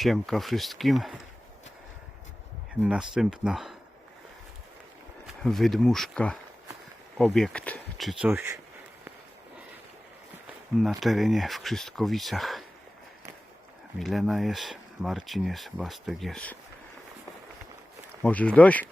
Siemka wszystkim. Następna wydmuszka, obiekt czy coś na terenie w Krzystkowicach. Milena jest, Marcin jest, Bastek jest. Możesz dojść?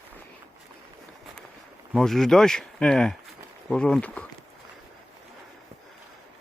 Możesz dojść? Nie, w porządku.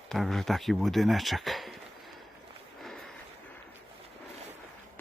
Także taki budyneczek.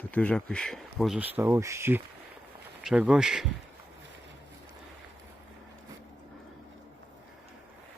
Tu też jakieś pozostałości czegoś.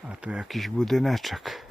A to jakiś budyneczek.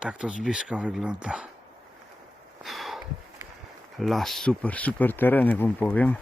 Tak to z bliska wygląda. Las, super, super tereny wam powiem.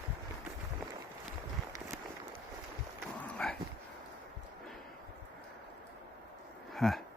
Heh.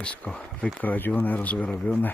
Wszystko wykradzione, rozgrabione.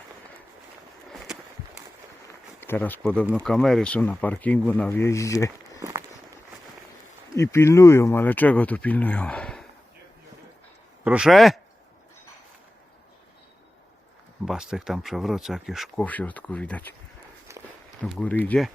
Teraz podobno kamery są na parkingu, na wjeździe i pilnują, ale czego tu pilnują? Proszę? Bastek tam przewraca, jakieś szkło w środku widać. Do góry idzie.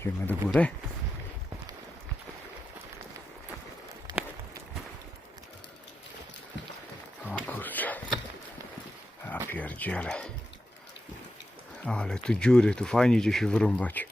Idziemy do góry. O kurczę. A pierdziele. Ale tu dziury, tu fajnie idzie się wrąbać.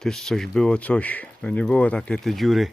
Też coś było, coś. To nie było takie te dziury.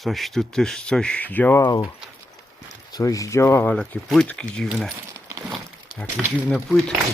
Coś tu też coś działało. Coś działało, ale jakie płytki dziwne. Jakie dziwne płytki.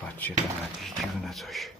Patrzcie tam jakieś dziwne coś.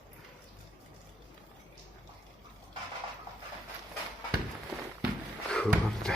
Kurde.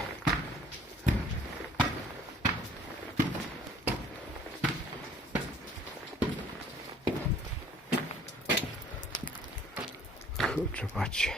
Kurczę, patrzcie.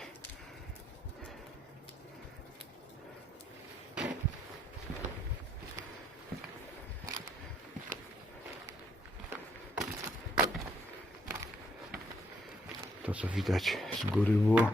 To co widać z góry było,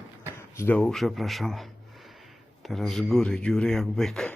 z dołu przepraszam. Teraz z góry dziury jak byk.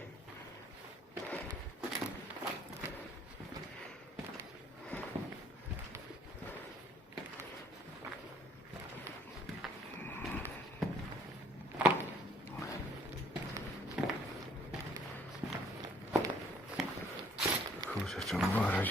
Kurczę, trzeba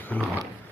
grubo.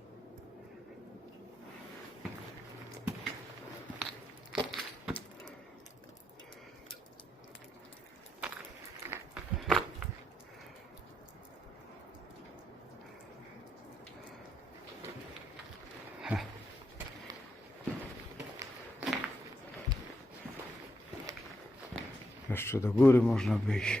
Jeszcze do góry można wyjść.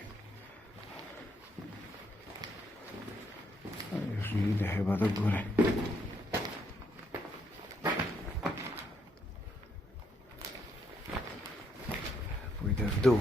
A już nie idę chyba do góry. Pójdę w dół.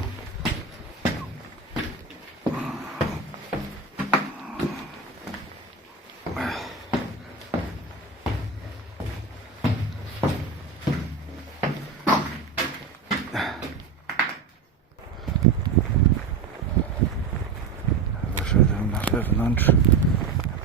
Wyszedłem na zewnątrz.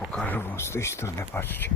Pokażę wam z tej strony, patrzcie.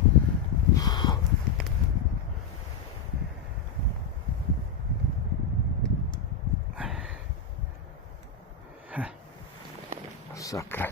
Sakra.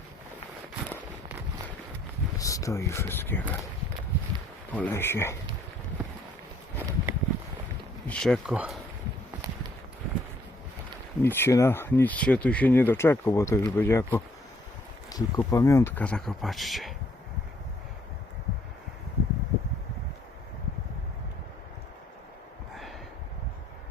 Stoi wszystkiego po lesie. I czeko. Nic się, na, nic się tu się nie doczekał, bo to już będzie jako tylko pamiątka taka, patrzcie.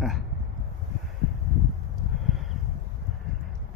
Ha.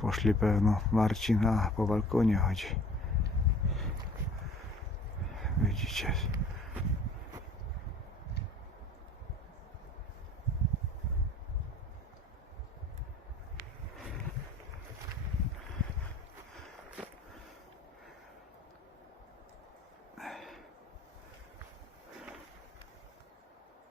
Poszli pewno Marcin, a po balkonie chodzi. Widzicie?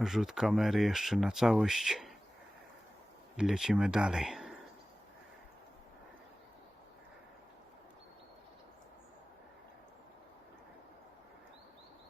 Rzut kamery jeszcze na całość i lecimy dalej.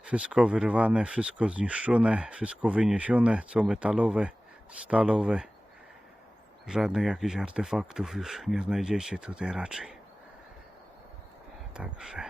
Wszystko wyrwane, wszystko zniszczone, wszystko wyniesione, co metalowe, stalowe. Żadnych jakichś artefaktów już nie znajdziecie tutaj raczej. Także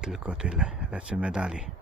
tylko tyle. Lecimy dalej.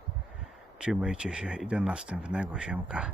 Trzymajcie się i do następnego siemka.